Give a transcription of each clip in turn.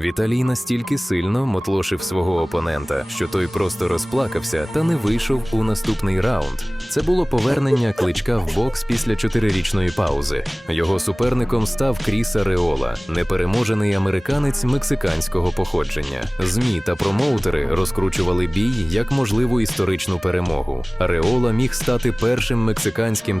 Віталій настільки сильно мотлошив свого опонента, що той просто розплакався та не вийшов у наступний раунд. Це було повернення кличка в бокс після чотирирічної паузи. Його суперником став Кріс Ареола, непереможений американець мексиканського походження. ЗМІ та промоутери розкручували бій як можливу історичну перемогу. Ареола міг стати першим мексиканським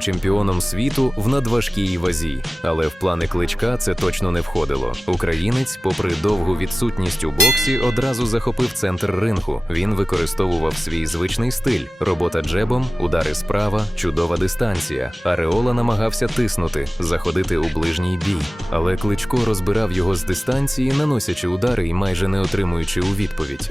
чемпіоном світу в надважкій вазі, але в плани кличка це точно не входило. Українець, попри довгу відсутність у боксі, одразу захопив центр рингу. Він використовував свій звичний стиль: робота джебом, удари справа, чудова дистанція. Ареола намагався тиснути, заходити у ближній бій. Але кличко розбирав його з дистанції, наносячи удари і майже не отримуючи у відповідь.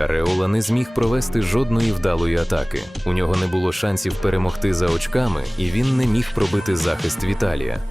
Ареола не зміг провести жодної вдалої атаки. У нього не було шансів перемогти за очками, і він не міг пробити захист Віталія.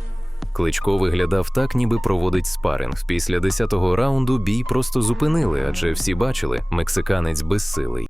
Кличко виглядав так, ніби проводить спаринг. Після 10-го раунду бій просто зупинили, адже всі бачили, мексиканець безсилий.